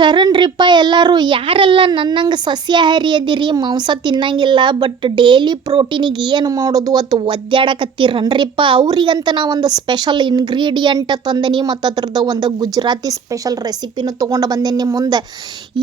ಶರಣ್ರಿಪ್ಪ ಎಲ್ಲರೂ, ಯಾರೆಲ್ಲ ನನ್ನಂಗೆ ಸಸ್ಯಾಹಾರಿ ಅದಿರಿ ಮಾಂಸ ತಿನ್ನಂಗಿಲ್ಲ ಬಟ್ ಡೈಲಿ ಪ್ರೋಟೀನಿಗೆ ಏನು ಮಾಡೋದು ಅತ್ತು ಒದ್ದಾಡಕತ್ತೀರನ್ರಿಪ್ಪ ಅವ್ರಿಗಂತ ನಾ ಒಂದು ಸ್ಪೆಷಲ್ ಇಂಗ್ರೀಡಿಯಂಟ್ ತಂದಿನಿ ಮತ್ತು ಅದ್ರದ್ದು ಒಂದು ಗುಜರಾತಿ ಸ್ಪೆಷಲ್ ರೆಸಿಪಿನೂ ತೊಗೊಂಡು ಬಂದೇನಿ ಮುಂದೆ.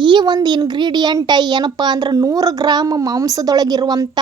ಈ ಒಂದು ಇಂಗ್ರೀಡಿಯಂಟ್ ಏನಪ್ಪ ಅಂದ್ರೆ ನೂರು ಗ್ರಾಮ್ ಮಾಂಸದೊಳಗಿರುವಂಥ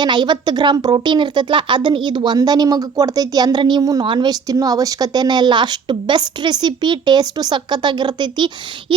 ಏನು ಐವತ್ತು ಗ್ರಾಮ್ ಪ್ರೋಟೀನ್ ಇರ್ತೈತಲ್ಲ ಅದನ್ನು ಇದು ಒಂದೇ ನಿಮಗೆ ಕೊಡ್ತೈತಿ. ಅಂದ್ರೆ ನೀವು ನಾನ್ ವೆಜ್ ತಿನ್ನೋ ಅವಶ್ಯಕತೆನೇ ಇಲ್ಲ. ಅಷ್ಟು ಬೆಸ್ಟ್ ರೆಸಿಪಿ ಟೇಸ್ಟು ಸಖತ್ತಾಗಿರ್ತೈತಿ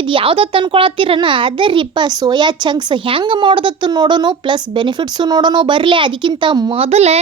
ಇದು ಯಾವ್ದತ್ತು ತಂದ್ಕೊಳತ್ತೀರನ ಅದೇ ರೀಪ ಸೋಯಾ ಚಂಕ್ಸ್ ಹೆಂಗೆ ಮಾಡೋದತ್ತು ನೋಡೋಣ ಪ್ಲಸ್ ಬೆನಿಫಿಟ್ಸು ನೋಡೋಣ ಬರಲಿ. ಅದಕ್ಕಿಂತ ಮೊದಲೇ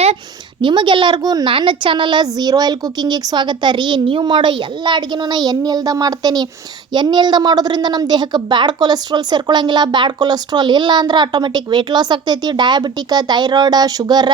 ನಿಮಗೆಲ್ಲರಿಗೂ ನನ್ನ ಚಾನಲ ಝೀರೋ ಆಯಿಲ್ ಕುಕ್ಕಿಂಗಿಗೆ ಸ್ವಾಗತ ರೀ. ನೀವು ಮಾಡೋ ಎಲ್ಲ ಅಡುಗೆನೂ ನಾನು ಎಣ್ಣೆ ಇಲ್ದ ಮಾಡ್ತೇನೆ. ಎಣ್ಣೆ ಇಲ್ದ ಮಾಡೋದ್ರಿಂದ ನಮ್ಮ ದೇಹಕ್ಕೆ ಬ್ಯಾಡ್ ಕೊಲೆಸ್ಟ್ರಾಲ್ ಸೇರ್ಕೊಳ್ಳಂಗಿಲ್ಲ ಬ್ಯಾಡ್ ಕೊಲೆಸ್ಟ್ರಾಲ್ ಇಲ್ಲ ಅಂದ್ರೆ ಆಟೋಮೆಟಿಕ್ ವೆಯ್ಟ್ ಲಾಸ್ ಆಗ್ತೈತಿ. ಡಯಾಬಿಟಿಕ ಥೈರಾಯ್ಡ್ ಶುಗರ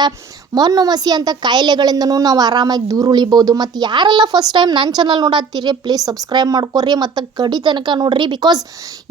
ಮಣ್ಣು, ಮಸಿ ಅಂತ ಕಾಯಿಲೆಗಳಿಂದನು ನಾವು ಆರಾಮಾಗಿ ದೂರ ಉಳಿಬೋದು. ಮತ್ತು ಯಾರೆಲ್ಲ ಫಸ್ಟ್ ಟೈಮ್ ನನ್ನ ಚಾನಲ್ ನೋಡತ್ತೀರಿ ಪ್ಲೀಸ್ ಸಬ್ಸ್ಕ್ರೈಬ್ ಮಾಡ್ಕೊರಿ ಮತ್ತು ಕಡಿ ತನಕ ನೋಡ್ರಿ ಬಿಕಾಸ್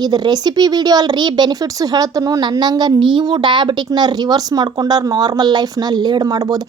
ಇದು ರೆಸಿಪಿ ವಿಡಿಯೋ ಅಲ್ರಿ ಬೆನಿಫಿಟ್ಸು ಹೇಳ್ತನು ನನ್ನಂಗೆ ನೀವು ಡಯಾಬಿಟಿಕ್ನ ರಿವರ್ಸ್ ಮಾಡ್ಕೊಂಡ್ರೆ ನಾರ್ಮಲ್ ಲೈಫ್ನ ಲೀಡ್ ಮಾಡ್ಬೋದು.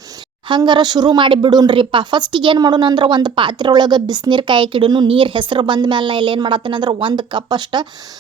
ಹಂಗಾರ ಶುರು ಮಾಡಿ ಬಿಡುನ್ರಿಪ್ಪ. ಫಸ್ಟಿಗೆ ಏನು ಮಾಡೋಣ ಅಂದ್ರೆ ಒಂದು ಪಾತ್ರೆ ಒಳಗೆ ಬಿಸಿನೀರು ಕಾಯಕ್ಕಿಡೋನು ನೀರು ಹೆಸರು ಬಂದ ಮೇಲೆ ನಾ ಏನು ಮಾಡತ್ತೇನೆ ಅಂದ್ರೆ ಒಂದು ಕಪ್ ಅಷ್ಟು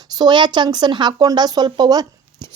ಸೋಯಾ ಚಂಕ್ಸನ್ನು ಹಾಕ್ಕೊಂಡು ಸ್ವಲ್ಪ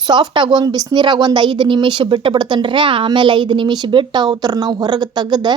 ಸಾಫ್ಟ್ ಆಗುವಂಗೆ ಬಿಸಿನೀರಾಗ ಒಂದು ಐದು ನಿಮಿಷ ಬಿಟ್ಟು ಬಿಡ್ತೇನೆ ರೀ ಆಮೇಲೆ ಐದು ನಿಮಿಷ ಬಿಟ್ಟು ಅವ್ರ ನಾವು ಹೊರಗೆ ತೆಗೆದು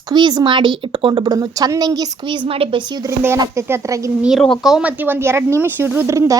ಸ್ಕ್ವೀಸ್ ಮಾಡಿ ಇಟ್ಕೊಂಡು ಬಿಡೋನು. ಚಂದಂಗಿ ಸ್ಕ್ವೀಸ್ ಮಾಡಿ ಬೆಸಿಯೋದ್ರಿಂದ ಏನಾಗ್ತೈತಿ? ಅದ್ರಾಗಿನ ನೀರು ಹೊಕ್ಕವು ಮತ್ತು ಒಂದು ಎರಡು ನಿಮಿಷ ಇಡೋದ್ರಿಂದ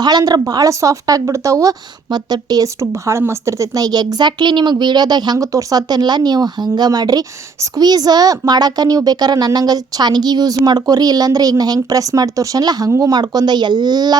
ಭಾಳ ಅಂದ್ರೆ ಭಾಳ ಸಾಫ್ಟ್ ಆಗಿಬಿಡ್ತಾವು ಮತ್ತು ಟೇಸ್ಟು ಭಾಳ ಮಸ್ತ್ ಇರ್ತೈತೆ. ನಾ ಈಗ ಎಕ್ಸಾಕ್ಟ್ಲಿ ನಿಮಗೆ ವೀಡಿಯೋದಾಗ ಹೆಂಗೆ ತೋರ್ಸತ್ತೇನಲ್ಲ ನೀವು ಹಂಗೆ ಮಾಡಿರಿ. ಸ್ಕ್ವೀಸ್ ಮಾಡೋಕೆ ನೀವು ಬೇಕಾರೆ ನನ್ನಂಗೆ ಚಾನಿಗೆ ಯೂಸ್ ಮಾಡ್ಕೊರಿ, ಇಲ್ಲಾಂದ್ರೆ ಈಗ ನಾ ಹೆಂಗೆ ಪ್ರೆಸ್ ಮಾಡಿ ತೋರ್ಸಲ್ಲ ಹಾಗೂ ಮಾಡ್ಕೊಂಡು ಎಲ್ಲ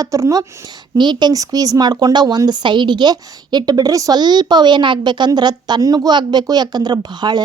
ನೀಟಾಗಿ ಸ್ಕ್ವೀಸ್ ಮಾಡ್ಕೊಂಡ ಒಂದು ಸೈಡಿಗೆ ಇಟ್ಟು ಬಿಡ್ರಿ ಸ್ವಲ್ಪ ಏನಾಗಬೇಕಂದ್ರೆ ತಣ್ಣಗೂ ಆಗಬೇಕು, ಯಾಕಂದ್ರೆ ಭಾಳ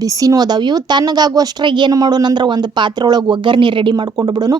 ಬಿಸಿನೂ ಅದಾವೆ. ಇವು ತಣ್ಣಗಾಗುವಷ್ಟ್ರಾಗ ಏನು ಮಾಡೋಣ ಅಂದ್ರೆ ಒಂದು ಪಾತ್ರೆ ಒಳಗೆ ಒಗ್ಗರಣೆ ರೆಡಿ ಮಾಡ್ಕೊಂಡು ಬಿಡೋನು.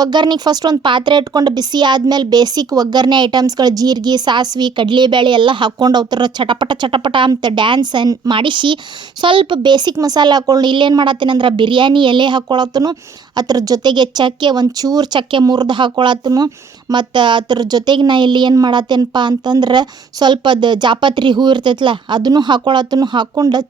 ಒಗ್ಗರ್ಣಿಗೆ ಫಸ್ಟ್ ಒಂದು ಪಾತ್ರೆ ಇಟ್ಕೊಂಡು ಬಿಸಿ ಆದಮೇಲೆ ಬೇಸಿಕ್ ಒಗ್ಗರಣೆ ಐಟಮ್ಸ್ಗಳು ಜೀರಿಗೆ, ಸಾಸ್ವೆ ಕಡಲೆಬೇಳೆ ಎಲ್ಲ ಹಾಕ್ಕೊಂಡು ಅವ್ತರ ಚಟಪಟ ಚಟಪಟ ಅಂತ ಡ್ಯಾನ್ಸ್ ಮಾಡಿಸಿ ಸ್ವಲ್ಪ ಬೇಸಿಕ್ ಮಸಾಲೆ ಹಾಕ್ಕೊಂಡು ಇಲ್ಲೇನು ಮಾಡತ್ತೀನಿ ಅಂದ್ರೆ ಬಿರಿಯಾನಿ ಎಲೆ ಹಾಕ್ಕೊಳತ್ತನು ಅದ್ರ ಜೊತೆಗೆ ಚಕ್ಕೆ, ಒಂದು ಚೂರು ಚಕ್ಕೆ ಮುರಿದು ಹಾಕ್ಕೊಳತ್ತನು ಮತ್ತು ಅದ್ರ ಜೊತೆಗೆ ನಾ ಇಲ್ಲಿ ಏನು ಮಾಡತ್ತೇನಪ್ಪ ಅಂತಂದ್ರೆ ಸ್ವಲ್ಪ ಅದು ಜಾಪತ್ರಿ ಹೂ ಇರ್ತೈತಲ್ಲ ಅದನ್ನು ಹಾಕ್ಕೊಳತ್ತನು ಹಾಕ್ಕೊಂಡು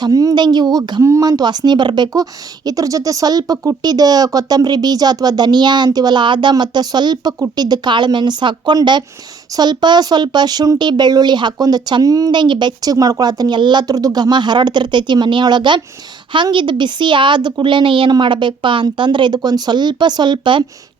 ಚಂದಂಗಿ ಹೂ ಘಮ್ ಅಂತ ವಾಸನೆ ಬರಬೇಕು. ಇದ್ರ ಜೊತೆ ಸ್ವಲ್ಪ ಕುಟ್ಟಿದ ಕೊತ್ತಂಬರಿ ಬೀಜ ಅಥವಾ ಧನಿಯಾ ಅಂತೀವಲ್ಲ, ಅದ ಮತ್ತು ಸ್ವಲ್ಪ ಕುಟ್ಟಿದ್ದ ಕಾಳು ಮೆಣಸು ಹಾಕ್ಕೊಂಡು ಸ್ವಲ್ಪ ಸ್ವಲ್ಪ ಶುಂಠಿ, ಬೆಳ್ಳುಳ್ಳಿ ಹಾಕ್ಕೊಂಡು ಚಂದಂಗೆ ಬೆಚ್ಚಗೆ ಮಾಡ್ಕೊಳತ್ತೀನಿ. ಎಲ್ಲ ಥರದ್ದು ಘಮ ಹರಡ್ತಿರ್ತೈತಿ ಮನೆಯೊಳಗೆ. ಹಂಗಿದ್ದು ಬಿಸಿ ಆದ ಕೂಡಲೇ ಏನು ಮಾಡಬೇಕಪ್ಪ ಅಂತಂದ್ರೆ ಇದಕ್ಕೊಂದು ಸ್ವಲ್ಪ ಸ್ವಲ್ಪ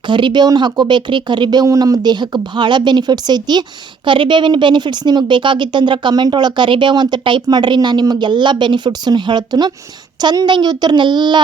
ಕರಿಬೇವನ್ನ ಹಾಕೋಬೇಕ್ರಿ. ಕರಿಬೇವು ನಮ್ಮ ದೇಹಕ್ಕೆ ಭಾಳ ಬೆನಿಫಿಟ್ಸ್ ಐತಿ. ಕರಿಬೇವಿನ ಬೆನಿಫಿಟ್ಸ್ ನಿಮಗೆ ಬೇಕಾಗಿತ್ತಂದ್ರೆ ಕಮೆಂಟ್ ಒಳಗೆ ಕರಿಬೇವು ಅಂತ ಟೈಪ್ ಮಾಡಿರಿ. ನಾನು ನಿಮಗೆಲ್ಲ ಬೆನಿಫಿಟ್ಸನ್ನು ಹೇಳ್ತೀನಿ. ಚಂದಂಗೆ ಉತ್ತರನೆಲ್ಲ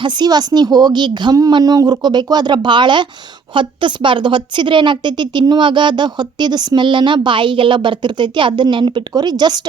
ಹಸಿ ವಾಸನೆ ಹೋಗಿ ಘಮ್ ಅನ್ನುವಂಗೆ ಹುರ್ಕೋಬೇಕು. ಆದ್ರೆ ಭಾಳ ಹೊತ್ತಿಸ್ಬಾರ್ದು. ಹೊತ್ತಿಸಿದ್ರೆ ಏನಾಗ್ತೈತಿ? ತಿನ್ನುವಾಗ ಅದು ಹೊತ್ತಿದ ಸ್ಮೆಲ್ಲನ್ನು ಬಾಯಿಗೆಲ್ಲ ಬರ್ತಿರ್ತೈತಿ. ಅದನ್ನ ನೆನ್ಪಿಟ್ಕೊರಿ. ಜಸ್ಟ್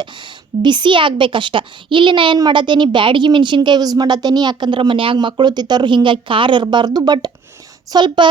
ಬಿಸಿ ಆಗ್ಬೇಕಷ್ಟ. ಇಲ್ಲಿ ನಾ ಏನು ಮಾಡತ್ತೇನಿ? ಬ್ಯಾಡಗಿ ಮೆಣಸಿನ್ಕಾಯಿ ಯೂಸ್ ಮಾಡತ್ತೇನಿ. ಯಾಕಂದ್ರೆ ಮನ್ಯಾಗ ಮಕ್ಕಳು ತಿಂತಾರು ಹಿಂಗಾಗಿ ಖಾರ ಇರಬಾರ್ದು. ಬಟ್ ಸ್ವಲ್ಪ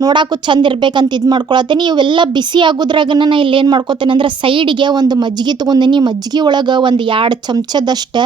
ನೋಡಕ್ಕೂ ಚಂದ ಇರ್ಬೇಕಂತ ಇದು ಮಾಡ್ಕೊಳತ್ತೀನಿ. ಇವೆಲ್ಲ ಬಿಸಿ ಆಗೋದ್ರಾಗನ ನಾ ಇಲ್ಲಿ ಏನು ಮಾಡ್ಕೊತೇನೆ ಅಂದ್ರೆ ಸೈಡಿಗೆ ಒಂದು ಮಜ್ಜಿಗೆ ತೊಗೊಂಡೇನಿ. ಮಜ್ಜಿಗೆ ಒಳಗೆ ಒಂದು ಎರಡು ಚಮಚದಷ್ಟು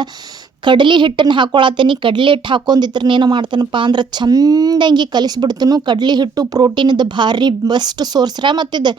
ಕಡ್ಲೆ ಹಿಟ್ಟನ್ನು ಹಾಕ್ಕೊಳತ್ತೀನಿ ಕಡಲೆ ಹಿಟ್ಟು ಹಾಕೊಂಡಿದ್ರೆ ಏನು ಮಾಡ್ತೇನಪ್ಪ ಅಂದ್ರೆ ಚಂದಂಗಿ ಕಲಿಸ್ಬಿಡ್ತನು. ಕಡಲೆ ಹಿಟ್ಟು ಪ್ರೋಟೀನದ ಭಾರಿ ಬೆಸ್ಟ್ ಸೋರ್ಸ್ರ ಮತ್ತಿದು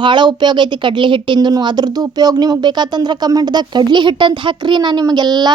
ಭಾಳ ಉಪಯೋಗ ಐತಿ ಕಡಲೆ ಹಿಟ್ಟಿಂದೂ ಅದ್ರದ್ದು ಉಪಯೋಗ ನಿಮಗೆ ಬೇಕಾತಂದ್ರೆ ಕಮೆಂಟ್ದಾಗ ಕಡಲೆ ಹಿಟ್ಟು ಅಂತ ಹಾಕ್ರಿ. ನಾನು ನಿಮಗೆಲ್ಲ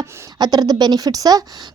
ಅದ್ರದ್ದು ಬೆನಿಫಿಟ್ಸ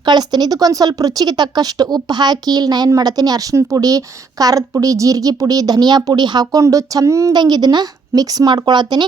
ಕಳಿಸ್ತೀನಿ. ಇದಕ್ಕೊಂದು ಸ್ವಲ್ಪ ರುಚಿಗೆ ತಕ್ಕಷ್ಟು ಉಪ್ಪು ಹಾಕಿ ಇಲ್ಲಿ ನಾನು ಏನು ಮಾಡತ್ತೀನಿ? ಅರ್ಶಿನ ಪುಡಿ, ಖಾರದ ಪುಡಿ, ಜೀರಿಗೆ ಪುಡಿ, ಧನಿಯಾ ಪುಡಿ ಹಾಕ್ಕೊಂಡು ಚಂದಂಗೆ ಇದನ್ನು ಮಿಕ್ಸ್ ಮಾಡ್ಕೊಳತ್ತೀನಿ.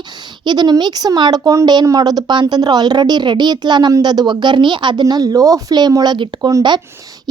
ಇದನ್ನು ಮಿಕ್ಸ್ ಮಾಡ್ಕೊಂಡು ಏನು ಮಾಡೋದಪ್ಪ ಅಂತಂದ್ರೆ ಆಲ್ರೆಡಿ ರೆಡಿ ಇತ್ತಲ್ಲ ನಮ್ದು ಅದು ಒಗ್ಗರ್ಣಿ. ಅದನ್ನು ಲೋ ಫ್ಲೇಮ್ ಒಳಗೆ ಇಟ್ಕೊಂಡೆ.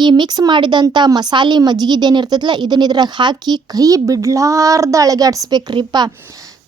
ಈ ಮಿಕ್ಸ್ ಮಾಡಿದಂಥ ಮಸಾಲೆ ಮಜ್ಜಿಗೆದೇನಿರ್ತೈತಲ್ಲ ಇದನ್ನ ಇದ್ರಾಗ ಹಾಕಿ ಕೈ ಬಿಡ್ಲಾರ್ದ ಅಳಗಾಡಿಸ್ಬೇಕ್ರಿಪ್ಪ.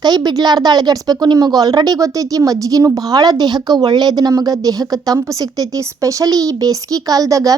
ಕೈ ಬಿಡ್ಲಾರ್ದ ಅಳಗಾಡಿಸ್ಬೇಕು. ನಿಮಗೆ ಆಲ್ರೆಡಿ ಗೊತ್ತೈತಿ ಮಜ್ಜಿಗೆನೂ ಭಾಳ ದೇಹಕ್ಕೆ ಒಳ್ಳೇದು, ನಮಗೆ ದೇಹಕ್ಕೆ ತಂಪು ಸಿಗ್ತೈತಿ. ಸ್ಪೆಷಲಿ ಈ ಬೇಸಿಗೆ ಕಾಲದಾಗ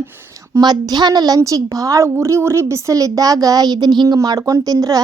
ಮಧ್ಯಾಹ್ನ ಲಂಚಿಗೆ ಭಾಳ ಉರಿ ಉರಿ ಬಿಸಿಲಿದ್ದಾಗ ಇದನ್ನು ಹಿಂಗೆ ಮಾಡ್ಕೊಂಡು ತಿಂದ್ರೆ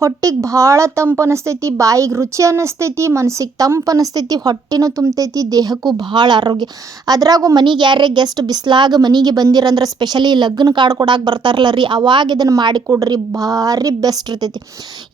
ಹೊಟ್ಟಿಗೆ ಭಾಳ ತಂಪು ಅನಿಸ್ತೈತಿ, ಬಾಯಿಗೆ ರುಚಿ ಅನಿಸ್ತೈತಿ ಮನಸ್ಸಿಗೆ ತಂಪು ಅನಿಸ್ತೈತಿ, ಹೊಟ್ಟೆನೂ ತುಂಬ್ತೈತಿ, ದೇಹಕ್ಕೂ ಭಾಳ ಆರೋಗ್ಯ. ಅದ್ರಾಗೂ ಮನೆಗೆ ಯಾರೇ ಗೆಸ್ಟ್ ಬಿಸ್ಲಾಗ ಮನೆಗೆ ಬಂದಿರಂದ್ರೆ ಸ್ಪೆಷಲಿ ಲಗ್ನ ಕಾರ್ಡ್ ಕೊಡಕ್ಕೆ ಬರ್ತಾರಲ್ಲ ರೀ, ಅವಾಗ ಇದನ್ನು ಮಾಡಿಕೊಡ್ರಿ ಭಾರಿ ಬೆಸ್ಟ್ ಇರ್ತೈತಿ.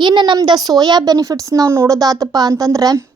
ಇನ್ನು ನಮ್ದು ಸೋಯಾ ಬೆನಿಫಿಟ್ಸ್ ನಾವು ನೋಡೋದಾತಪ್ಪ ಅಂತಂದ್ರೆ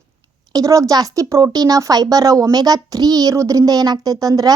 ಇದ್ರೊಳಗೆ ಜಾಸ್ತಿ ಪ್ರೋಟೀನ ಫೈಬರ್ ಒಮೆಗಾ ತ್ರೀ ಇರೋದ್ರಿಂದ ಏನಾಗ್ತೈತೆ ಅಂದ್ರೆ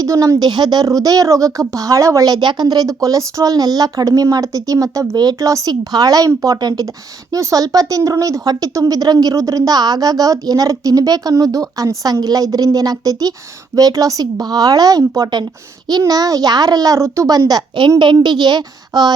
ಇದು ನಮ್ಮ ದೇಹದ ಹೃದಯ ರೋಗಕ್ಕೆ ಭಾಳ ಒಳ್ಳೇದು. ಯಾಕಂದರೆ ಇದು ಕೊಲೆಸ್ಟ್ರಾಲ್ನೆಲ್ಲ ಕಡಿಮೆ ಮಾಡ್ತೈತಿ ಮತ್ತು ವೆಯ್ಟ್ ಲಾಸಿಗೆ ಭಾಳ ಇಂಪಾರ್ಟೆಂಟ್ ಇದೆ. ನೀವು ಸ್ವಲ್ಪ ತಿಂದ್ರೂ ಇದು ಹೊಟ್ಟೆ ತುಂಬಿದ್ರಂಗೆ ಇರೋದ್ರಿಂದ ಆಗಾಗ ಏನಾರು ತಿನ್ಬೇಕು ಅನ್ನೋದು ಅನ್ಸಂಗಿಲ್ಲ. ಇದರಿಂದ ಏನಾಗ್ತೈತಿ? ವೆಯ್ಟ್ ಲಾಸಿಗೆ ಭಾಳ ಇಂಪಾರ್ಟೆಂಟ್ ಇನ್ನು ಯಾರೆಲ್ಲ ಋತು ಬಂದ ಎಂಡ್ ಎಂಡಿಗೆ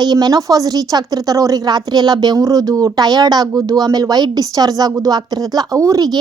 ಈ ಮೆನೋಫಾಸ್ ರೀಚ್ ಆಗ್ತಿರ್ತಾರೋ ಅವ್ರಿಗೆ ರಾತ್ರಿ ಎಲ್ಲ ಬೆವರುದು ಟಯರ್ಡ್ ಆಗೋದು, ಆಮೇಲೆ ವೈಟ್ ಡಿಸ್ಚಾರ್ಜ್ ಆಗೋದು ಆಗ್ತಿರ್ತೈತಲ್ಲ, ಅವರಿಗೆ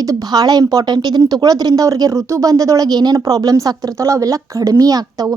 ಇದು ಭಾಳ ಇಂಪಾರ್ಟೆಂಟ್ ಇದನ್ನು ತಗೊಳ್ಳೋದ್ರಿಂದ ಅವ್ರಿಗೆ ಋತುಬಂಧದೊಳಗೆ ಏನೇನು ಪ್ರಾಬ್ಲಮ್ಸ್ ಆಗ್ತಿರ್ತಾವಲ್ಲ, ಅವೆಲ್ಲ ಕಡಿಮೆ ಆಗ್ತಾವೆ.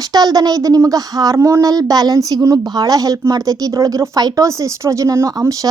ಅಷ್ಟಲ್ದೇ ಇದು ನಿಮಗೆ ಹಾರ್ಮೋನಲ್ ಬ್ಯಾಲೆನ್ಸಿಗೂ ಭಾಳ ಹೆಲ್ಪ್ ಮಾಡ್ತೈತಿ. ಇದರೊಳಗಿರೋ ಫೈಟೋಸ್ ಎಸ್ಟ್ರೋಜನ್ ಅನ್ನೋ ಅಂಶ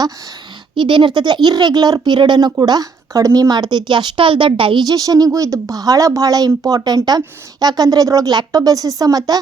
ಇದೇನಿರ್ತೈತಿ ಇರ್ರೆಗ್ಯುಲರ್ ಪೀರಿಯಡನ್ನು ಕೂಡ ಕಡಿಮೆ ಮಾಡ್ತೈತಿ. ಅಷ್ಟೇ ಅಲ್ಲದೆ ಡೈಜೆಷನಿಗೂ ಇದು ಬಹಳ ಬಹಳ ಇಂಪಾರ್ಟೆಂಟ್ ಯಾಕಂದರೆ ಇದ್ರೊಳಗೆ ಲ್ಯಾಕ್ಟೋಬೆಸಿಸ್ ಮತ್ತು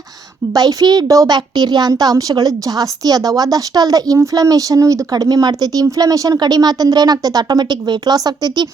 ಬೈಫಿಡೋ ಬ್ಯಾಕ್ಟೀರಿಯಾ ಅಂತ ಅಂಶಗಳು ಜಾಸ್ತಿ ಅದಾವೆ. ಅದಷ್ಟೇ ಅಲ್ಲದೆ ಇನ್ಫ್ಲಮೇಷನು ಇದು ಕಡಿಮೆ ಮಾಡ್ತೈತಿ. ಇನ್ಫ್ಲಮೇಷನ್ ಕಡಿಮೆ ಆತಂದ್ರೆ ಏನಾಗ್ತೈತಿ? ಆಟೋಮೆಟಿಕ್ ವೆಯ್ಟ್ ಲಾಸ್ ಆಗ್ತೈತಿ.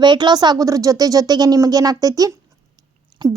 ವೆಯ್ಟ್ ಲಾಸ್ ಆಗೋದ್ರ ಜೊತೆ ಜೊತೆಗೆ ನಿಮಗೇನಾಗ್ತೈತಿ?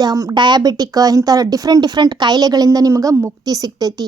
ದ ಡಯಾಬಿಟಿಕ್ ಇಂಥ ಡಿಫ್ರೆಂಟ್ ಡಿಫ್ರೆಂಟ್ ಕಾಯಿಲೆಗಳಿಂದ ನಿಮಗೆ ಮುಕ್ತಿ ಸಿಗ್ತೈತಿ.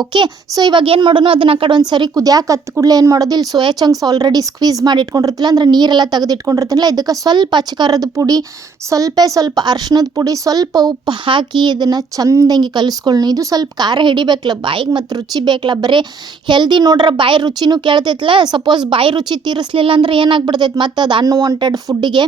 ಓಕೆ ಸೊ ಇವಾಗ ಏನು ಮಾಡೋಣ ಅದನ್ನ ಆ ಕಡೆ ಒಂದು ಸರಿ ಕುದಿಯಾಕೆ ಹತ್ತು ಕೂಡಲೇ ಏನು ಮಾಡೋದು? ಇಲ್ಲಿ ಸೋಯಾ ಚಂಕ್ಸ್ ಆಲ್ರೆಡಿ ಸ್ಕ್ವೀಸ್ ಮಾಡಿ ಇಟ್ಕೊಂಡಿರ್ತಿಲ್ಲ ಅಂದ್ರೆ ನೀರೆಲ್ಲ ತೆಗೆದು ಇಟ್ಕೊಂಡಿರ್ತಿಲ್ಲ ಇದಕ್ಕೆ ಸ್ವಲ್ಪ ಅಚ್ಚಕಾರದ ಪುಡಿ, ಸ್ವಲ್ಪ ಸ್ವಲ್ಪ ಅರ್ಶಿಣದ ಪುಡಿ, ಸ್ವಲ್ಪ ಉಪ್ಪು ಹಾಕಿ ಇದನ್ನು ಚಂದಂಗೆ ಕಲಿಸ್ಕೊಳ್ಳಿ ಇದು ಸ್ವಲ್ಪ ಖಾರ ಹಿಡಿಬೇಕಲ್ಲ, ಬಾಯಿಗೆ ಮತ್ತು ರುಚಿ ಬೇಕಲ್ಲ. ಬರೀ ಹೆಲ್ದಿ ನೋಡ್ರೆ ಬಾಯಿ ರುಚಿನೂ ಕೇಳ್ತೈತಲ್ಲ ಸಪೋಸ್ ಬಾಯಿ ರುಚಿ ತೀರಿಸ್ಲಿಲ್ಲ ಅಂದ್ರೆ ಏನಾಗ್ಬಿಡ್ತೈತೆ? ಮತ್ತು ಅದು ಅನ್ವಾಂಟೆಡ್ ಫುಡ್ಡಿಗೆ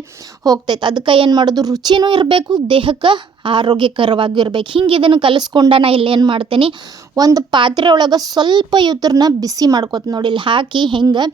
ಹೋಗ್ತೈತೆ. ಅದಕ್ಕೆ ಏನು ಮಾಡೋದು? ರುಚಿನೂ ಇರಬೇಕು ದೇಹಕ್ಕೆ ಆರೋಗ್ಯಕರವಾಗಿ ಇರ್ಬೇಕು ಹಿಂಗೆ ಇದನ್ನು ಕಲಿಸ್ಕೊಂಡ ನಾ ಇಲ್ಲಿ ಏನು ಮಾಡ್ತೀನಿ, ಒಂದು ಪಾತ್ರೆ ಒಳಗೆ ಸ್ವಲ್ಪ ಇವ್ರನ್ನ ಬಿಸಿ ಮಾಡ್ಕೊತ ನೋಡಿ, ಇಲ್ಲಿ ಹಾಕಿ ಹೆಂಗೆ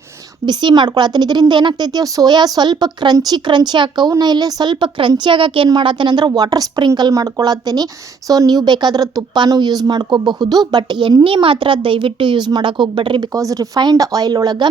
ಬಿಸಿ ಮಾಡ್ಕೊಳತ್ತೀನಿ. ಇದರಿಂದ ಏನಾಗ್ತೈತಿ ಸೋಯಾ ಸ್ವಲ್ಪ ಕ್ರಂಚಿ ಕ್ರಂಚಿ ಹಾಕವು ನಾ ಇಲ್ಲಿ ಸ್ವಲ್ಪ ಕ್ರಂಚಿ ಆಗಕ್ಕೆ ಏನು ಮಾಡತ್ತೇನೆ ಅಂದ್ರೆ ವಾಟರ್ ಸ್ಪ್ರಿಂಕಲ್ ಮಾಡ್ಕೊಳತ್ತೀನಿ. ಸೊ ನೀವು ಬೇಕಾದ್ರೆ ತುಪ್ಪನೂ ಯೂಸ್ ಮಾಡ್ಕೋಬಹುದು, ಬಟ್ ಎಣ್ಣೆ ಮಾತ್ರ ದಯವಿಟ್ಟು ಯೂಸ್ ಮಾಡೋಕೆ ಹೋಗ್ಬೇಡ್ರಿ, ಬಿಕಾಸ್ ರಿಫೈನ್ಡ್ ಆಯಿಲ್ ಒಳಗೆ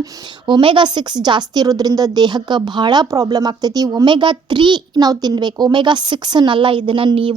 ಒಮೆಗಾ ಸಿಕ್ಸ್ ಜಾಸ್ತಿ ಇರೋದ್ರಿಂದ ದೇಹಕ್ಕೆ ಭಾಳ ಪ್ರಾಬ್ಲಮ್ ಆಗ್ತೈತಿ. ಒಮೆಗಾ ತ್ರೀ ನಾವು ತಿನ್ಬೇಕು, ಒಮೆಗಾ ಸಿಕ್ಸ್ನಲ್ಲ ಇದನ್ನು ನೀವು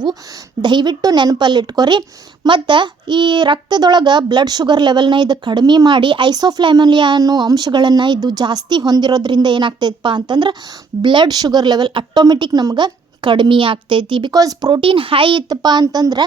ದಯವಿಟ್ಟು ನೆನಪಲ್ಲಿಟ್ಕೊರಿ. ಮತ್ತು ಈ ರಕ್ತದೊಳಗೆ ಬ್ಲಡ್ ಶುಗರ್ ಲೆವೆಲ್ನ ಇದು ಕಡಿಮೆ ಮಾಡಿ ಐಸೋಫ್ಲೈಮಲಿಯಾ ಅನ್ನೋ ಅಂಶಗಳನ್ನು ಇದು ಜಾಸ್ತಿ ಹೊಂದಿರೋದ್ರಿಂದ ಏನಾಗ್ತೈತಪ್ಪ ಅಂತಂದ್ರೆ ಬ್ಲಡ್ ಶುಗರ್ ಲೆವೆಲ್ ಆಟೋಮೆಟಿಕ್ ನಮ್ಗೆ ಕಡಿಮೆ ಆಗ್ತೈತಿ. ಬಿಕಾಸ್ ಪ್ರೋಟೀನ್ ಹೈ ಇತ್ತಪ್ಪ ಅಂತಂದ್ರೆ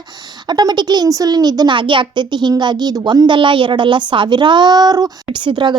ಆಟೋಮೆಟಿಕ್ಲಿ ಇನ್ಸುಲಿನ್ ಇದನ್ನ ಆಗೇ ಆಗ್ತೈತಿ. ಹೀಗಾಗಿ ಇದು ಒಂದಲ್ಲ, ಎರಡಲ್ಲ, ಸಾವಿರಾರು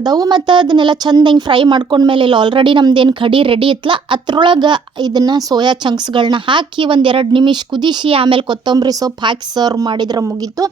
ಅದಾವು ಮತ್ತು ಅದನ್ನೆಲ್ಲ ಚಂದ ಹಿಂಗೆ ಫ್ರೈ ಮಾಡ್ಕೊಂಡ್ಮೇಲೆ ಇಲ್ಲಿ ಆಲ್ರೆಡಿ ನಮ್ದೇನು ಕಡಿ ರೆಡಿ ಇತ್ತಲ್ಲ ಅದ್ರೊಳಗೆ ಇದನ್ನು ಸೋಯಾ ಚಂಕ್ಸ್ಗಳನ್ನ ಹಾಕಿ ಒಂದೆರಡು ನಿಮಿಷ ಕುದಿಸಿ ಆಮೇಲೆ ಕೊತ್ತಂಬರಿ ಸೊಪ್ಪು ಹಾಕಿ ಸರ್ವ್ ಮಾಡಿದ್ರೆ ಮುಗೀತು.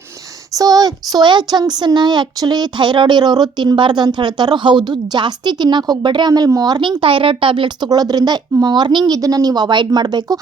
ಸೊ ಸೋಯಾ ಚಂಕ್ಸನ್ನು ಆ್ಯಕ್ಚುಲಿ ಥೈರಾಯ್ಡ್ ಇರೋರು ತಿನ್ನಬಾರ್ದು ಅಂತ ಹೇಳ್ತಾರೋ, ಹೌದು, ಜಾಸ್ತಿ ತಿನ್ನಕ್ಕೆ ಹೋಗ್ಬೇಡ್ರಿ. ಆಮೇಲೆ ಮಾರ್ನಿಂಗ್ ಥೈರಾಯ್ಡ್ ಟ್ಯಾಬ್ಲೆಟ್ಸ್ ತೊಗೊಳೋದ್ರಿಂದ ಮಾರ್ನಿಂಗ್ ಇದನ್ನು ನೀವು ಅವಾಯ್ಡ್ ಮಾಡಬೇಕು.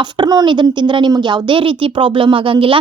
ಆಫ್ಟರ್ನೂನ್ ಇದನ್ನು ತಿಂದರೆ ನಿಮಗೆ ಯಾವುದೇ ರೀತಿ ಪ್ರಾಬ್ಲಮ್ ಆಗಂಗಿಲ್ಲ.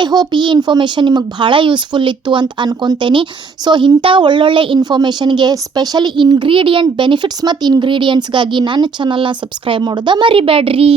ಐ ಹೋಪ್ ಈ ಇನ್ಫಾರ್ಮೇಷನ್ ನಿಮಗೆ ಭಾಳ ಯೂಸ್ಫುಲ್ ಇತ್ತು ಅಂತ ಅನ್ಕೊತೇನೆ. ಸೊ ಇಂಥ ಒಳ್ಳೊಳ್ಳೆ ಇನ್ಫಾರ್ಮೇಷನ್ಗೆ ಸ್ಪೆಷಲಿ ಇಂಗ್ರೀಡಿಯೆಂಟ್ ಬೆನಿಫಿಟ್ಸ್ ಮತ್ತು ಇಂಗ್ರೀಡಿಯೆಂಟ್ಸ್ಗಾಗಿ ನನ್ನ ಚಾನಲ್ನ ಸಬ್ಸ್ಕ್ರೈಬ್ ಮಾಡೋದ ಮರಿಬೇಡ್ರಿ